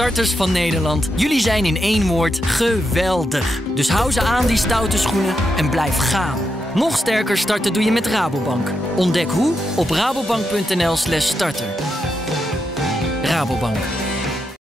starters van Nederland. Jullie zijn in één woord geweldig. Dus hou ze aan, die stoute schoenen, en blijf gaan. Nog sterker starten doe je met Rabobank. Ontdek hoe op rabobank.nl slash starter. Rabobank,